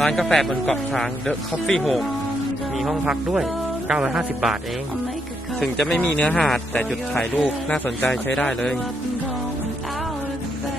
ร้านกาแฟบนเกาะช้าง The Coffee Home มีห้องพักด้วย 950 บาทเอง ถึงจะไม่มีเนื้อหาด แต่จุดถ่ายรูปน่าสนใจใช้ได้เลย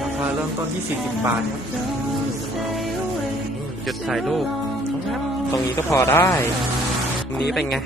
ราคาเริ่มต้นที่ 40 บาทครับ จุดถ่ายรูป ตรงนี้ก็พอได้มุมนี้เป็นไง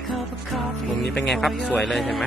มุมนี้เป็นไงครับ สวยเลยเห็นไหม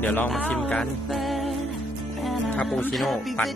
เดี๋ยวลองมาชิมกัน คาปูชิโน่ปั่น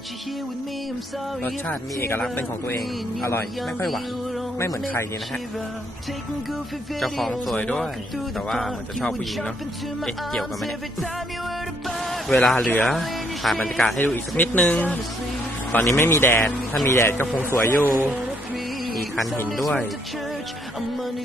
รสชาติมีเอกลักษณ์เป็นของตัวเอง อร่อย ไม่ค่อยหวาน ไม่เหมือนใครเลยนะฮะ เจ้าของสวยด้วย แต่ว่าเหมือนจะชอบผู้หญิงเนาะ เอ๊ะ เกี่ยวกันไหมเนี่ย เวลาเหลือถ่ายบรรยากาศให้ดูอีกสักนิดนึง ตอนนี้ไม่มีแดด ถ้ามีแดดก็คงสวยอยู่มีคันหินด้วย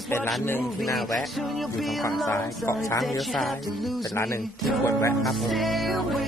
เป็นร้านหนึ่งที่น่าแวะ อยู่ทางฝั่งซ้าย เกาะช้างเลี้ยวซ้าย เป็นร้านหนึ่งที่ควรแวะครับผม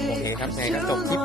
โอเคครับไงก็จบคลิป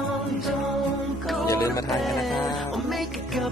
อย่าลืมมาทานกันนะครั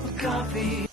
บ